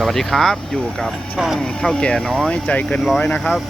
สวัสดีครับอยู่กับช่องเท่าแก่น้อยใจเกินร้อยนะครับ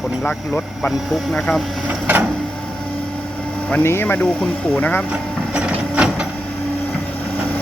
คนรักรถบรรทุกนะครับ วันนี้มาดูคุณปู่นะครับ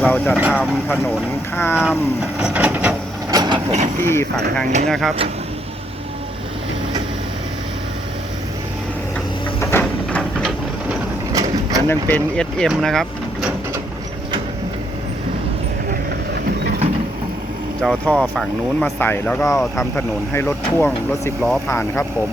เราจะทำถนนข้ามมาถมที่ฝั่งทางนี้นะครับ มันยังเป็น SM นะครับ จะเอาท่อฝั่งนู้นมาใส่ แล้วก็ทำถนนให้รถพ่วงรถสิบล้อผ่านครับ ผม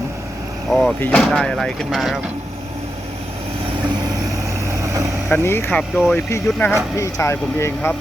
อ๋อพี่ยุทธได้อะไรขึ้นมาครับคันนี้ขับโดยพี่ยุทธนะครับ พี่ชายผมเองครับ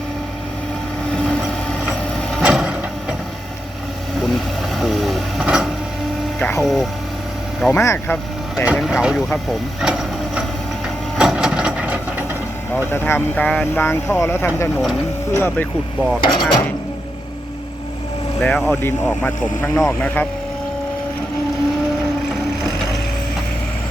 คุณปู่เก่าเก่ามากครับ แต่ยังเก่าอยู่ครับผมเราจะทำการวางท่อแล้วทำถนนเพื่อไปขุดบ่อข้างใน แล้วเอาดินออกมาถมข้างนอกนะครับ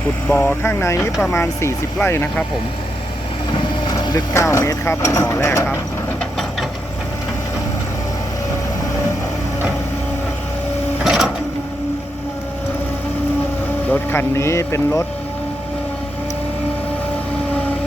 ขุดบ่อข้างในนี้ประมาณ 40 ไร่นะครับผม ลึก 9 เมตรครับบ่อแรกครับ รถคันนี้เป็นรถ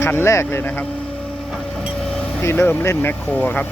คันแรกเลยนะครับ ที่เริ่มเล่นแมคโครครับ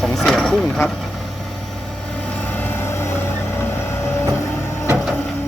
ของเสียกุ้งครับ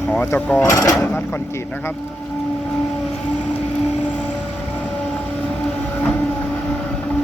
หอจกจะรัดคอนกรีตนะครับ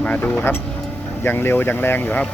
มาดูครับ ยังเร็วยังแรงอยู่ครับ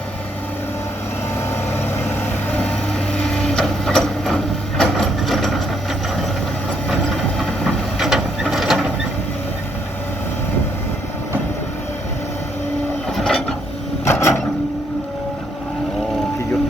โอ้พี่ยุทธ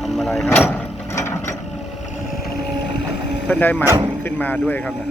ทำอะไรครับ เพื่อนได้มันขึ้นมาด้วยครับนะ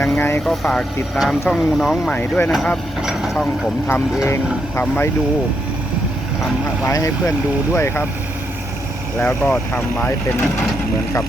ยังไงก็ฝากติดตามช่องน้องใหม่ด้วยนะครับ ช่องผมทำเองทำไว้ดูทำไว้ให้เพื่อนดูด้วยครับ แล้วก็ทำไว้เป็นเหมือนกับ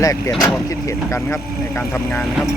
แลกเปลี่ยนความคิดเห็นกันครับ ในการทำงานครับ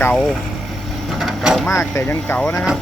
เก่า เก่ามากแต่ยังเก่านะครับ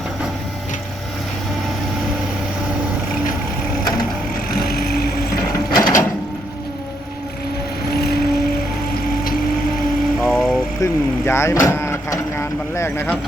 เราเพิ่งย้ายมาทำงานวันแรกนะครับ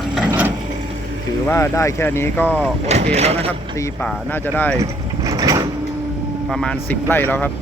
ถือว่าได้แค่นี้ก็โอเคแล้วนะครับ ตีป่าน่าจะได้ประมาณ 10 ไร่แล้วครับ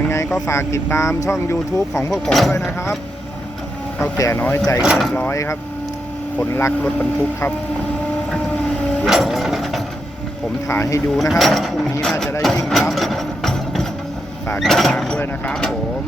ยังไงก็ฝากติดตามช่อง YouTube ของพวกผมด้วยนะครับเท่าแก่น้อยใจเกินร้อยครับคนรักรถบรรทุกครับเดี๋ยวผมถ่ายให้ดูนะครับพรุ่งนี้น่าจะได้ยิ่งครับ ฝากติดตามด้วยนะครับผม